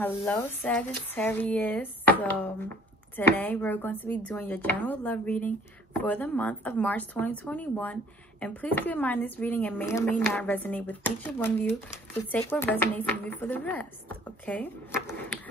Hello, Sagittarius. So, um, today we're going to be doing your general love reading for the month of March 2021. And please keep in mind this reading it may or may not resonate with each of one of you. So, take what resonates with you for the rest, okay?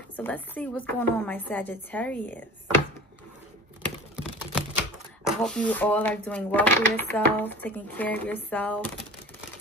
So, let's see what's going on, my Sagittarius. I hope you all are doing well for yourself, taking care of yourself.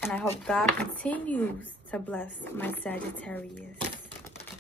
And I hope God continues to bless my Sagittarius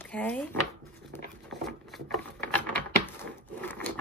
okay?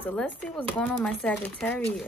So let's see what's going on my Sagittarius.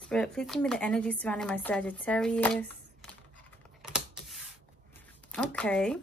Spirit, please give me the energy surrounding my Sagittarius. Okay.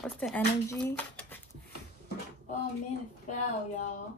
What's the energy? Oh man, it fell, y'all.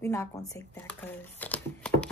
We're not gonna take that because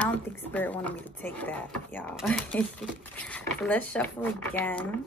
I don't think Spirit wanted me to take that, y'all. so let's shuffle again.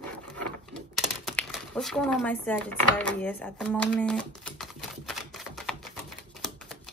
What's going on my Sagittarius at the moment?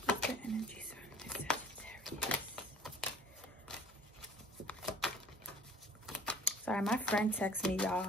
What's the energy Sagittarius? Sorry, my friend texted me, y'all.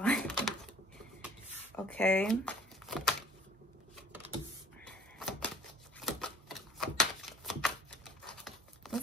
okay.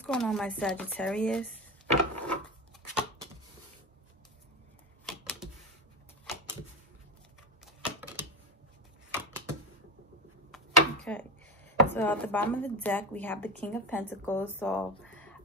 going on, my Sagittarius? Okay, so at the bottom of the deck, we have the King of Pentacles. So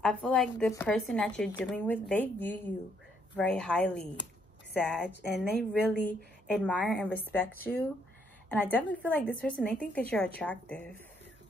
I feel like the person that you're dealing with, they view you very highly, Sag, and they really admire and respect you. And I definitely feel like this person, they think that you're attractive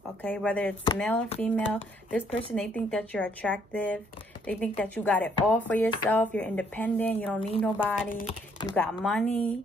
okay? Whether it's male or female this person they think that you're attractive. They think that you got it all for yourself. You're independent. You don't need nobody. You got money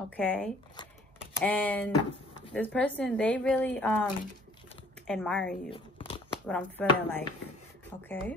okay? And this person they really um admire you what i'm feeling like okay?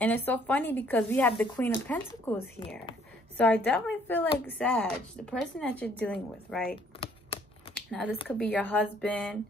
And it's so funny because we have the queen of pentacles here. So i definitely feel like sag the person that you're dealing with right? Now this could be your husband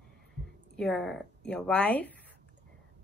your your wife,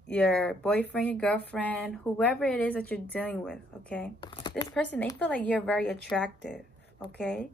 your boyfriend, your girlfriend, whoever it is that you're dealing with, okay? This person, they feel like you're very attractive, okay?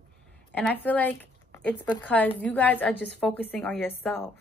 And I feel like it's because you guys are just focusing on yourself.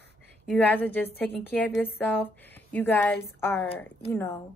You guys are just taking care of yourself. You guys are, you know,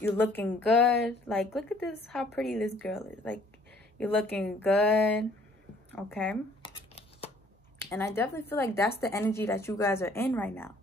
you're looking good. Like, look at this, how pretty this girl is. Like, you're looking good, okay? And I definitely feel like that's the energy that you guys are in right now.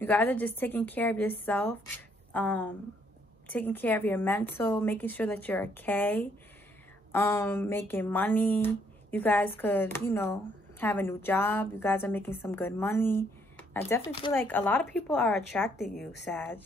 You guys are just taking care of yourself, um, taking care of your mental, making sure that you're okay, um, making money. You guys could, you know, have a new job. You guys are making some good money. I definitely feel like a lot of people are attracted you, Sag.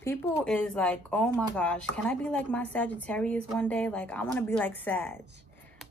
People is like, oh my gosh, can I be like my Sagittarius one day? Like, I want to be like Sag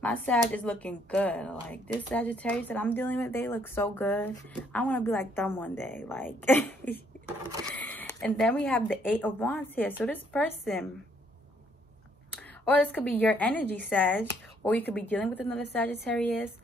my Sag is looking good. Like this Sagittarius that I'm dealing with, they look so good. I want to be like them one day. Like, and then we have the Eight of Wands here. So this person, or this could be your energy, Sag, or you could be dealing with another Sagittarius,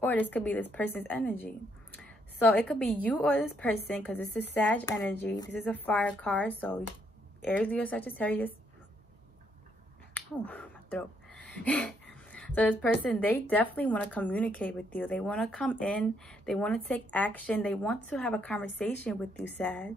or this could be this person's energy. So it could be you or this person because this is Sag energy. This is a fire card. So Aries, Leo, Sagittarius. Oh, my throat. So this person, they definitely want to communicate with you. They want to come in. They want to take action. They want to have a conversation with you, Sag.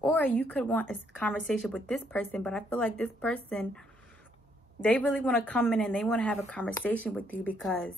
Or you could want a conversation with this person. But I feel like this person, they really want to come in and they want to have a conversation with you because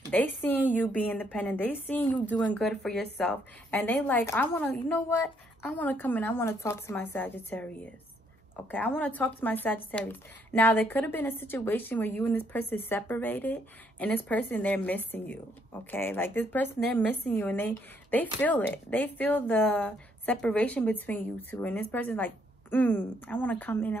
they seeing you be independent. They seeing you doing good for yourself. And they like, I want to, you know what? I want to come in. I want to talk to my Sagittarius. Okay, I want to talk to my Sagittarius. Now, there could have been a situation where you and this person separated and this person, they're missing you. Okay, like this person, they're missing you and they, they feel it. They feel the separation between you two. And this person's like, mm, I want to come in. I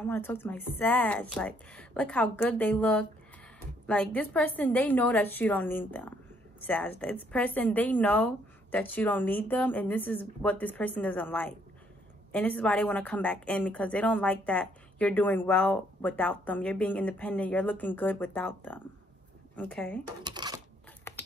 want to talk to my Sag. Like, look how good they look. Like, this person, they know that you don't need them, Sag. This person, they know that you don't need them. And this is what this person doesn't like. And this is why they want to come back in because they don't like that you're doing well without them. You're being independent. You're looking good without them. Okay.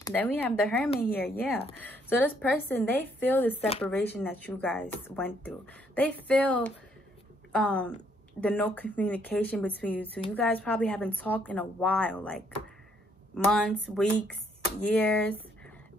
Then we have the hermit here. Yeah. So this person, they feel the separation that you guys went through. They feel um the no communication between you two. You guys probably haven't talked in a while, like months, weeks, years.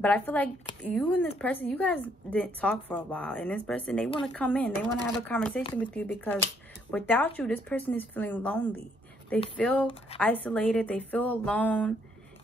But I feel like you and this person, you guys didn't talk for a while. And this person, they want to come in. They want to have a conversation with you because without you, this person is feeling lonely. They feel isolated. They feel alone.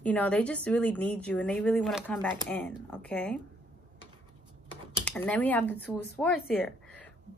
You know, they just really need you and they really want to come back in, okay? And then we have the Two of Swords here.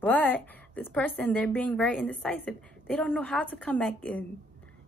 But this person, they're being very indecisive. They don't know how to come back in.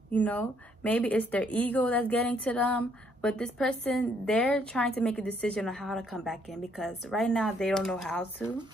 You know, maybe it's their ego that's getting to them. But this person, they're trying to make a decision on how to come back in because right now they don't know how to.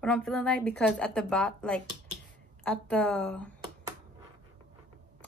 What I'm feeling like because at the bot, like at the,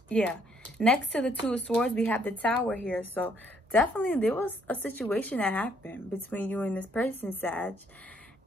yeah, next to the Two of Swords, we have the Tower here. So definitely there was a situation that happened between you and this person, Sag.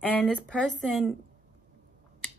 And this person,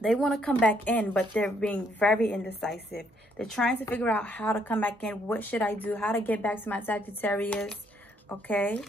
they want to come back in, but they're being very indecisive. They're trying to figure out how to come back in. What should I do? How to get back to my Sagittarius. Okay.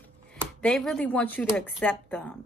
They really want you to accept them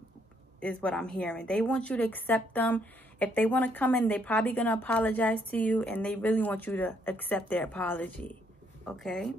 is what I'm hearing. They want you to accept them. If they want to come in, they're probably going to apologize to you. And they really want you to accept their apology. Okay.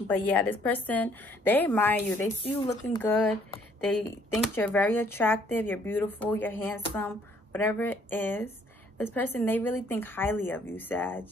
But yeah, this person, they admire you. They see you looking good. They think you're very attractive. You're beautiful. You're handsome. Whatever it is this person, they really think highly of you, Sag.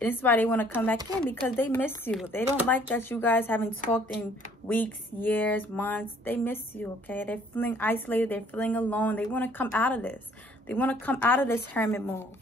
And this is why they want to come back in because they miss you. They don't like that you guys haven't talked in weeks, years, months. They miss you, okay? They're feeling isolated. They're feeling alone. They want to come out of this. They want to come out of this hermit mode,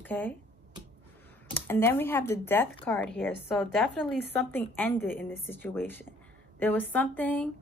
okay? And then we have the death card here. So definitely something ended in this situation. There was something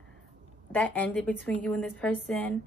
that ended between you and this person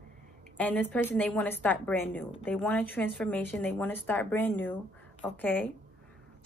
and this person they want to start brand new. They want a transformation. They want to start brand new okay?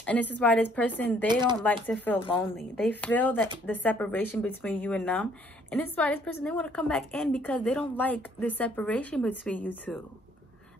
And this is why this person they don't like to feel lonely. They feel that the separation between you and them. And this is why this person they want to come back in because they don't like the separation between you two.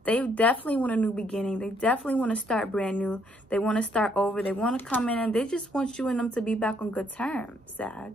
They definitely want a new beginning. They definitely want to start brand new. They want to start over. They want to come in and they just want you and them to be back on good terms sag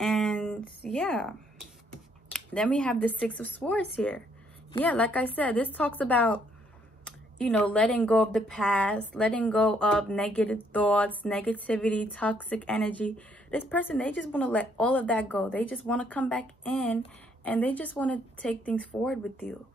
and yeah then we have the Six of Swords here. Yeah, like I said, this talks about, you know, letting go of the past, letting go of negative thoughts, negativity, toxic energy. This person, they just want to let all of that go. They just want to come back in and they just want to take things forward with you.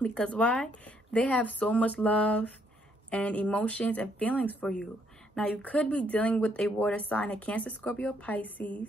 Because why? They have so much love and emotions and feelings for you. Now, you could be dealing with a water sign, a Cancer, Scorpio, Pisces.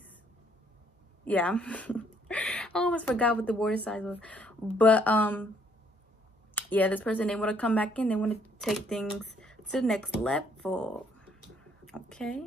Yeah. I almost forgot what the water size was. But um yeah, this person they want to come back in, they want to take things to the next level. Okay.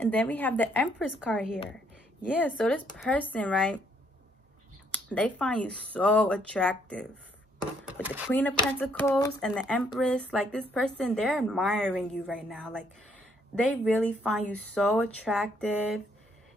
And then we have the Empress card here. Yeah, so this person, right? They find you so attractive. With the Queen of Pentacles and the Empress, like this person, they're admiring you right now. Like they really find you so attractive.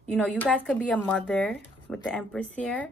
You know, you guys could be a mother with the Empress here.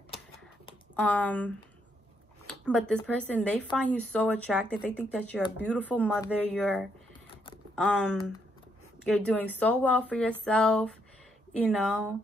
Um, but this person, they find you so attractive. They think that you're a beautiful mother. You're, um, you're doing so well for yourself, you know.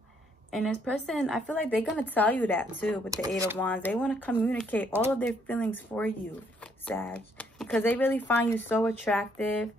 And this person, I feel like they're to tell you that too with the Eight of Wands. They want to communicate all of their feelings for you, Sag. Because they really find you so attractive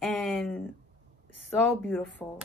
and so beautiful,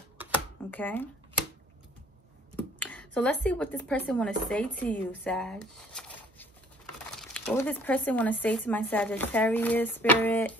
okay? So let's see what this person want to say to you, Sag. What would this person want to say to my Sagittarius spirit?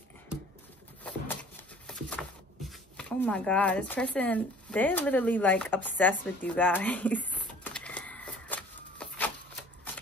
Oh my God, this person, they're literally like obsessed with you guys.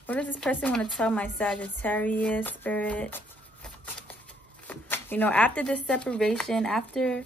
what does this person want to tell my Sagittarius spirit? You know, after this separation, after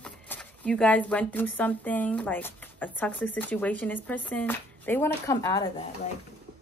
you guys went through something like a toxic situation, this person they want to come out of that. Like,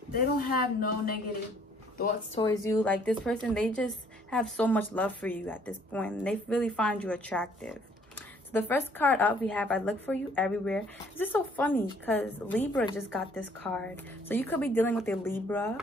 they don't have no negative thoughts towards you. Like, this person, they just have so much love for you at this point. And they really find you attractive. So the first card up, we have I look for you everywhere. This is so funny because Libra just got this card. So you could be dealing with a Libra.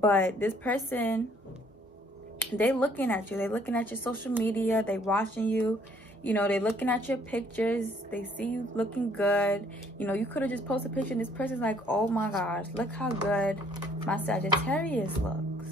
But this person, they looking at you. They looking at your social media. They watching you you know they're looking at your pictures they see you looking good you know you could have just posted a picture and this person's like oh my gosh look how good my sagittarius looks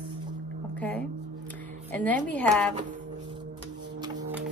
okay And then we have,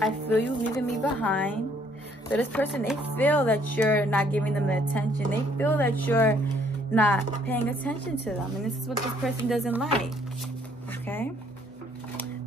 I feel you leaving me behind. So this person, they feel that you're not giving them the attention. They feel that you're not paying attention to them. And this is what this person doesn't like. Okay?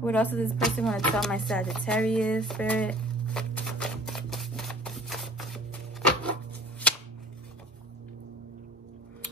What else does this person want to tell my Sagittarius spirit?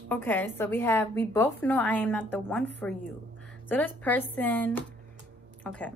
Okay, so we have, we both know I am not the one for you. So this person, okay,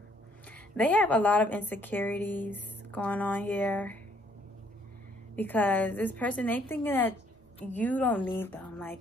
they have a lot of insecurities going on here because this person, they thinking that you don't need them. Like,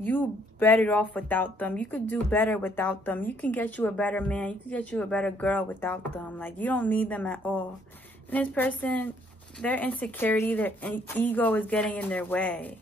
you better off without them. You could do better without them. You can get you a better man. You can get you a better girl without them. Like, you don't need them at all. And this person, their insecurity, their ego is getting in their way.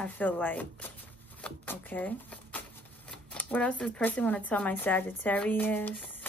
I feel like. Okay. What else does this person want to tell my Sagittarius?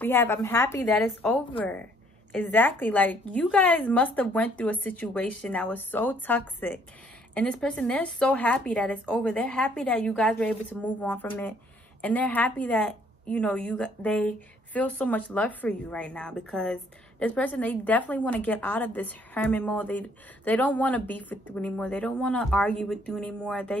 We have, I'm happy that it's over. Exactly. Like, you guys must have went through a situation that was so toxic. And this person, they're so happy that it's over. They're happy that you guys were able to move on from it. And they're happy that, you know, you they feel so much love for you right now because this person they definitely want to get out of this hermit mode they they don't want to beef with you anymore they don't want to argue with you anymore they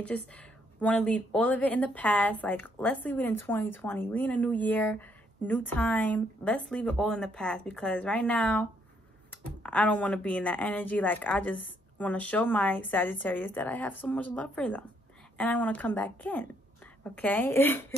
just want to leave all of it in the past like let's leave it in 2020 we in a new year new time let's leave it all in the past because right now i don't want to be in that energy like i just want to show my sagittarius that i have so much love for them and i want to come back in okay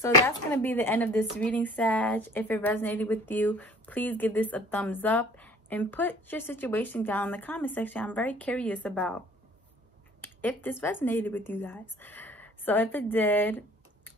So that's going to be the end of this reading, Sag. If it resonated with you, please give this a thumbs up and put your situation down in the comment section. I'm very curious about if this resonated with you guys. So if it did,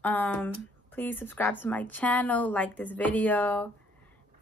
um, please subscribe to my channel, like this video,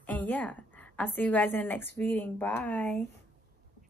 and yeah, I'll see you guys in the next reading. Bye.